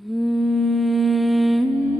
Mm-hmm.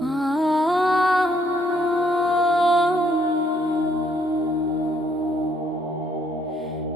Ah.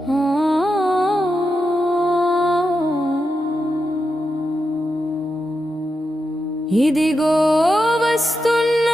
Ah. ఇదిగో వస్తున్న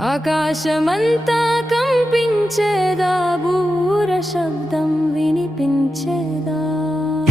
ఆకాశమంతా కంపించేదా బూర శబ్దం వినిపించేదా?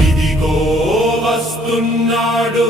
ఇదిగో వస్తున్నాడు.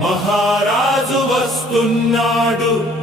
మహారాజు వస్తున్నాడు.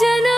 జనమంతా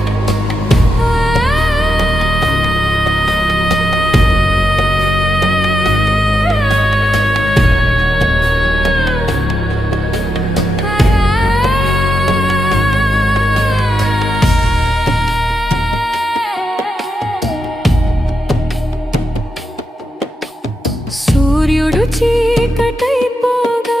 చీకటైపోగా.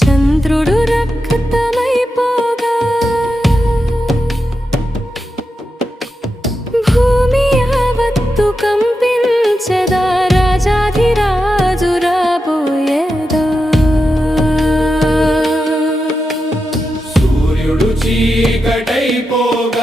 చంద్రుడు రక్తమైపోగా. భూమి యావత్తు కంపించదా రాజాధిరాజు రాబోయేదా సూర్యుడు చీకటైపోగా.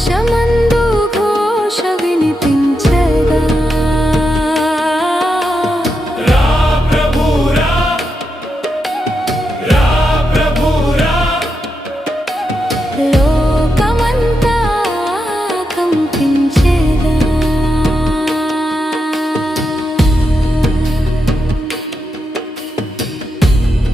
什么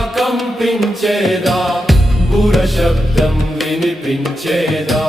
కంపించేదా? బుర శబ్దం వినిపించేదా?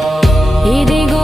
ఇదిగో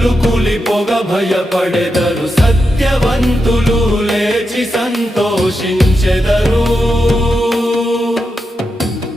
పర్వతములు కులిపొగ భయపడెదరు. సత్యవంతులు లేచి సంతోషించెదరు.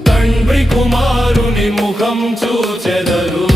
తండ్రి కుమారుని ముఖం చూచెదరు.